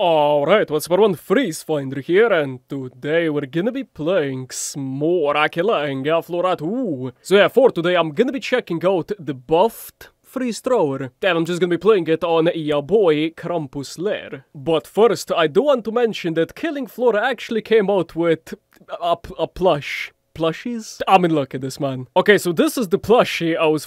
Alright, what's number one Freeze Finder here, and today we're gonna be playing S'more Killing Floor 2. So yeah, for today I'm gonna be checking out the buffed Freeze Thrower. Then I'm just gonna be playing it on ya boy Krampus Lair. But first, I do want to mention that Killing Flora actually came out with a, a plush plushies? I mean, look at this, man. Okay, so this is the plushie I was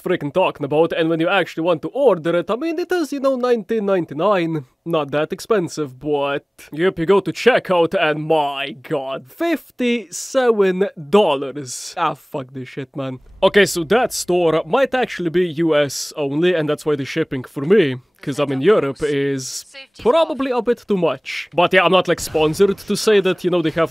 freaking talking about, and when you actually want to order it, I mean, it is, you know, 19.99. Not that expensive, but... Yep, you go to checkout, and my god, $57. Ah, fuck this shit, man. Okay, so that store might actually be US only, and that's why the shipping for me because I'm in Europe is probably a bit too much. But yeah, I'm not like sponsored to say that, you know, they have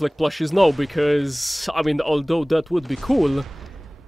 like plushies now because, I mean, although that would be cool,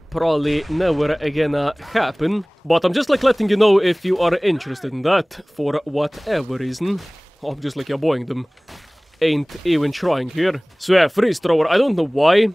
probably never gonna happen. But I'm just like letting you know if you are interested in that for whatever reason. I'm just like avoiding them. Ain't even trying here. So yeah, freeze thrower, I don't know why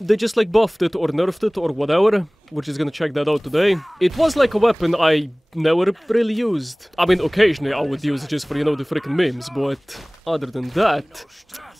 they just like buffed it or nerfed it or whatever. We're just gonna check that out today. It was like a weapon I never really used. I mean, occasionally I would use it just for, you know, the freaking memes, but other than that,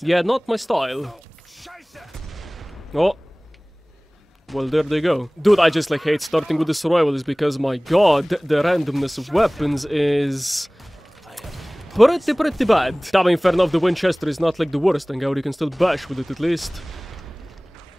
yeah, not my style. Oh. Well, there they go. Dude, I just like hate starting with the survivalists because, my god, the randomness of weapons is pretty, pretty bad. I mean, fair enough, the Winchester is not like the worst thing out, you can still bash with it at least.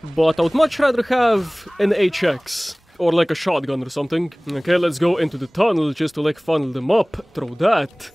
But I would much rather have an HX or like a shotgun or something. Okay, let's go into the tunnel just to like funnel them up. Throw that.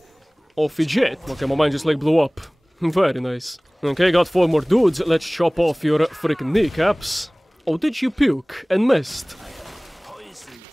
Off you jet. Okay, my mind just like blew up. Very nice. Okay, got four more dudes. Let's chop off your freaking kneecaps. Oh, did you puke and missed?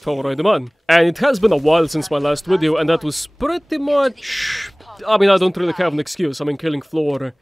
Alright, man. And it has been a while since my last video, and that was pretty much... I mean, I don't really have an excuse. I mean, killing floor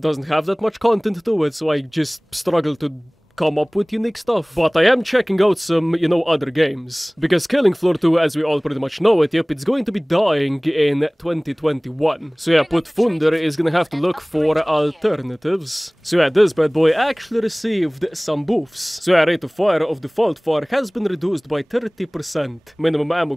doesn't have that much content to it, so I just struggle to come up with unique stuff. But I am checking out some, you know, other games. Because Killing Floor 2, as we all pretty much know it, yep, it's going to be dying in 2021. So yeah, Pathfinder is gonna have to look for alternatives. So yeah, this bad boy actually received some buffs. So yeah, rate of fire of default fire has been reduced by 30%. Minimum ammo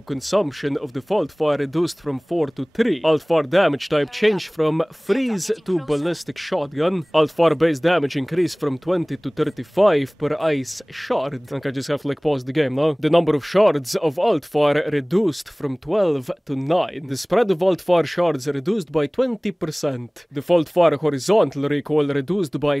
consumption of default fire reduced from 4 to 3. Alt fire damage type changed from freeze to ballistic shotgun. Alt fire base damage increased from 20 to 35 5 per ice shard. Like I just have to like pause the game. The number of shards of Altfire reduced from 12 to 9. The spread of Altfire shards reduced by 20%. The Altfire horizontal recoil reduced by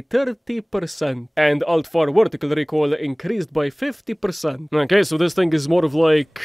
30%. And Altfire vertical recoil increased by 50%. Okay, so this thing is more of like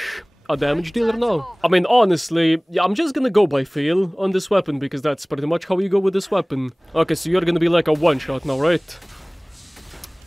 a damage dealer now. I mean, honestly, yeah, I'm just gonna go by feel on this weapon because that's pretty much how you go with this weapon. Okay, so you're gonna be like a one-shot now, right?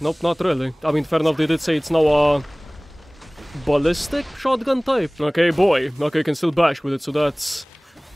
Nope, not really. I mean, fair enough, they did say it's now a ballistic shotgun type. Okay, boy. Okay, you can still bash with it, so that's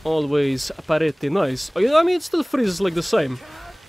always pretty nice. Oh, I mean, it still freezes like the same.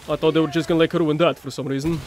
I thought they were just gonna like ruin that for some reason.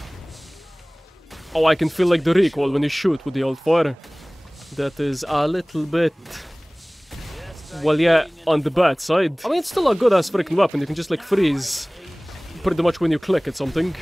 Oh, I can feel like the recoil when you shoot with the alt fire. That is a little bit... Well, yeah, on the bad side. I mean, it's still a good-ass freaking weapon. You can just like freeze pretty much when you click at something.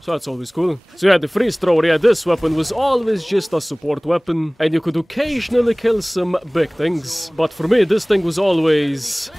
So that's always cool. So yeah, the freeze thrower, yeah, this weapon was always just a support weapon. And you could occasionally kill some big things. But for me, this thing was always...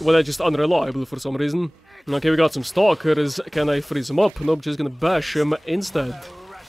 Well, just unreliable for some reason. Okay, we got some stalkers. Can I freeze them up? Nope, just gonna bash him instead.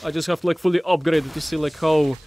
I just have to like fully upgrade it to see like how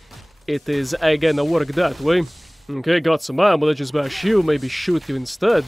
it is uh, again work that way. Okay, got some ammo. Let's just bash you. Maybe shoot you instead.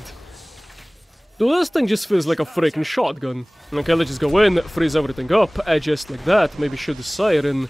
Dude, this thing just feels like a freaking shotgun. Okay, let's just go in, freeze everything up, adjust like that, maybe shoot the siren.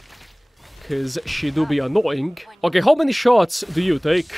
Cause she do be annoying. Okay, how many shots do you take?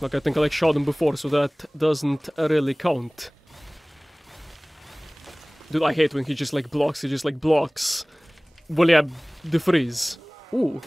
Like, I think I like shot him before, so that doesn't really count. Dude, I hate when he just like blocks, he just like blocks. Well, yeah, the freeze. Ooh.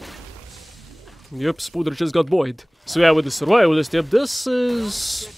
Yep, Spooder just got void. So yeah, with the survivalist, yep, this is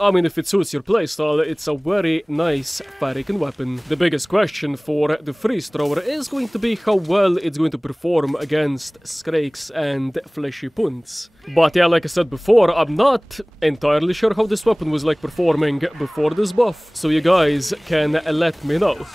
I mean, if it suits your playstyle, it's a very nice Farrican weapon. The biggest question for the freeze thrower is going to be how well it's going to perform against Scrakes and Fleshpounds. But yeah, like I said before, I'm not entirely sure how this weapon was like performing before this buff, so you guys can let me know.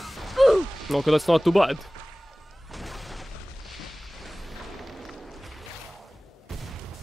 Okay, that's not too bad.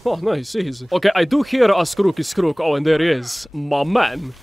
Oh, nice, easy. Okay, I do hear a Skrook is Skrook. Oh, and there he is. My man.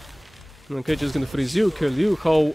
Okay, just gonna freeze you, kill you. How?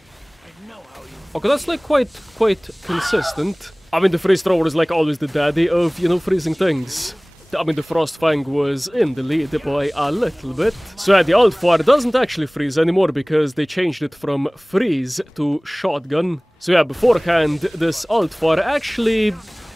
Okay, that's like quite quite consistent. I mean, the freeze thrower is like always the daddy of you know freezing things. I mean, the Frostfang was in the lead by a little bit. So yeah, the alt fire doesn't actually freeze anymore because they changed it from freeze to shotgun. So yeah, beforehand, this alt fire actually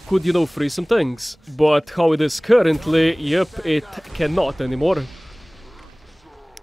could, you know, freeze some things. But how it is currently, yep, it cannot anymore.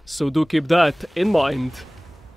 So do keep that in mind.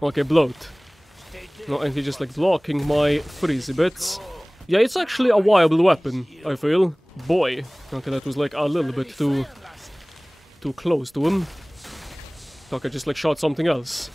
Okay, bloat. No, and he's just like blocking my freezy bits. Yeah, it's actually a viable weapon, I feel. Boy. Okay, that was like a little bit too... too close to him. Okay, just like shot something else.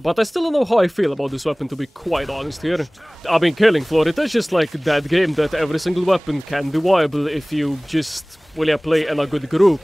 But I still don't know how I feel about this weapon, to be quite honest here. I mean, Killing Floor, it is just like that game that every single weapon can be viable if you just, well, yeah, play in a good group.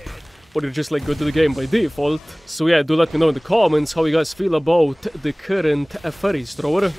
Or you're just like good to the game by default. So yeah, do let me know in the comments how you guys feel about the current Freeze thrower.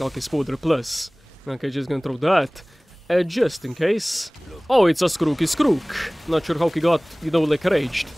Okay, Spodder Plus. Okay, just gonna throw that. Uh, just in case. Oh, it's a Skrooky Skrook. Not sure how he got, you know, like raged.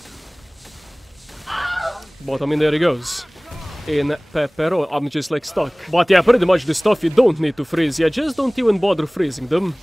But I mean, there he goes. In Pepero, I'm just like stuck. But yeah, pretty much the stuff you don't need to freeze. Yeah, just don't even bother freezing them.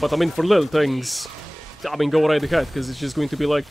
But I mean, for little things, I mean, go right ahead, because it's just going to be like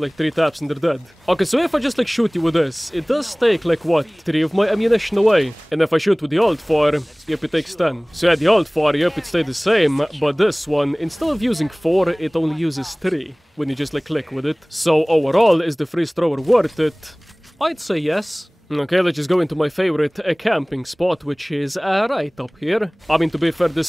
like three taps and they're dead. Okay, so if I just like shoot you with this, it does take like what, three of my ammunition away. And if I shoot with the alt fire, yep, it takes 10. So yeah, the alt fire, yep, it stayed the same, but this one, instead of using four, it only uses three when you just like click with it. So overall, is the freeze thrower worth it? I'd say yes. Okay, let's just go into my favorite uh, camping spot, which is uh, right up here. I mean, to be fair, this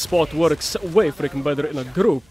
spot works way freaking better in a group.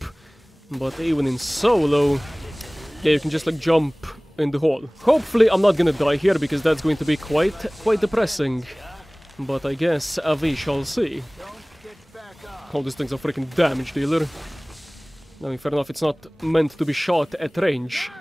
But even in solo, yeah, you can just like jump in the hole. Hopefully I'm not gonna die here because that's going to be quite, quite depressing. But I guess uh, we shall see. Oh, this thing's a freaking damage dealer. I mean, fair enough, it's not meant to be shot at range.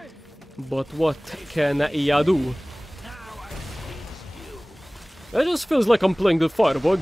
But what can ya do? It just feels like I'm playing the Firebug.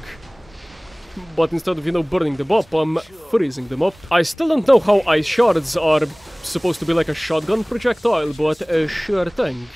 But instead of, you know, burning them up, I'm freezing them up. I still don't know how ice shards are supposed to be like a shotgun projectile, but a sure thing.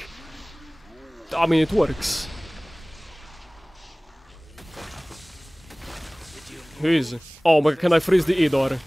I mean, it works. Is? Oh my, can I freeze the EDAR?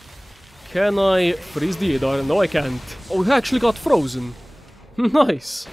Can I freeze the EDAR? No, I can't. Oh, he actually got frozen. nice.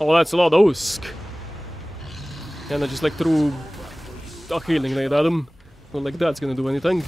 Oh, that's a lot of Usk. And I just like threw a healing grenade at him. Not like that's gonna do anything.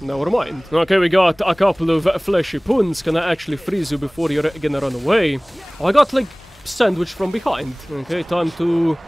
Never mind. Okay, we got a couple of Fleshpounds. Can I actually freeze you before you're gonna run away? Oh, I got like sandwich from behind. Okay, time to...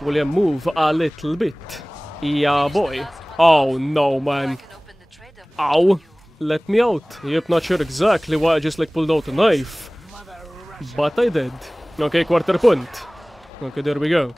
Will you move a little bit? Yeah, boy. Oh, no, man. Ow. Let me out. Yep, not sure exactly why I just like pulled out a knife. But I did. Okay, quarter point. Okay, there we go.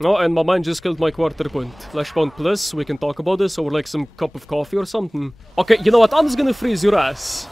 No, and my man just killed my quarter point. Fleshpound plus, we can talk about this over like some cup of coffee or something. Okay, you know what? I'm just gonna freeze your ass.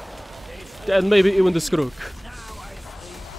And maybe even the Skrook.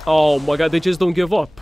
Oh my god, they just don't give up.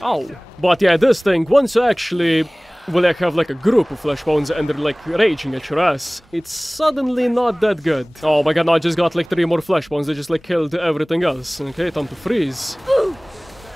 Oh. But yeah, this thing, once you actually will like have like a group of Fleshpounds and they're like raging at your ass, it's suddenly not that good. Oh my god, I just got like three more Fleshpounds, they just like killed everything else. Okay, time to freeze.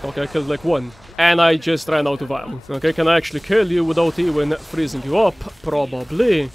Okay, I killed like one. And I just ran out of ammo. Okay, can I actually kill you without even freezing you up? Probably.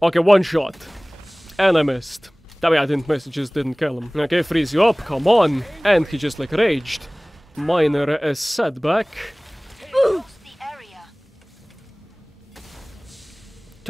Okay, one shot. And I missed. That way I didn't miss, just didn't kill him. Okay, freeze you up, come on. And he just like raged. Minor setback.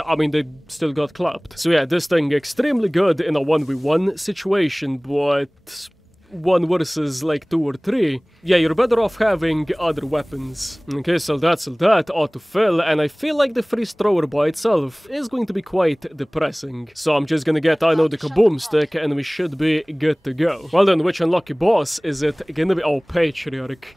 I mean, they still got clapped. So yeah, this thing extremely good in a 1v1 situation, but one versus like two or three, yeah, you're better off having other weapons. Okay, so that's that autofill, and I feel like the freeze thrower by itself is going to be quite depressing. So I'm just gonna get, I know, the kaboom stick, and we should be good to go. Well then, which unlucky boss is it gonna be? Oh, Patriarch.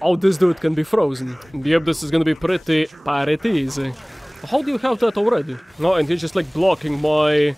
Oh, this dude can be frozen. Yep, this is gonna be pretty, pretty easy. How do you have that already? No, and he's just like blocking my...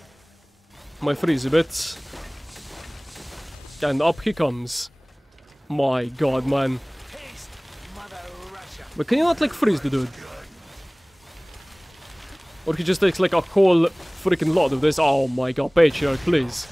my freeze bits and up he comes. My god, man. But can you not, like, freeze the dude? Or he just takes, like, a whole freaking lot of this? Oh my god, Patriarch, please.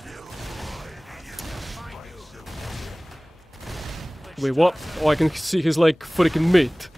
Wait, what? Oh, I can see his, like, freaking meat.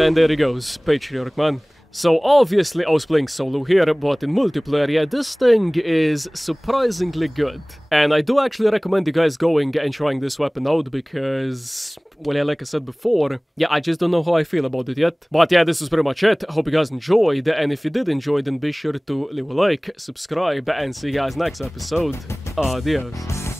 And there he goes, Patriarch, man. So obviously I was playing solo here, but in multiplayer, yeah, this thing is surprisingly good. And I do actually recommend you guys going and trying this weapon out because, well, yeah, like I said before, yeah, I just don't know how I feel about it yet. But yeah, this is pretty much it. Hope you guys enjoyed, and if you did enjoy, then be sure to leave a like, subscribe, and see you guys next episode. Adios.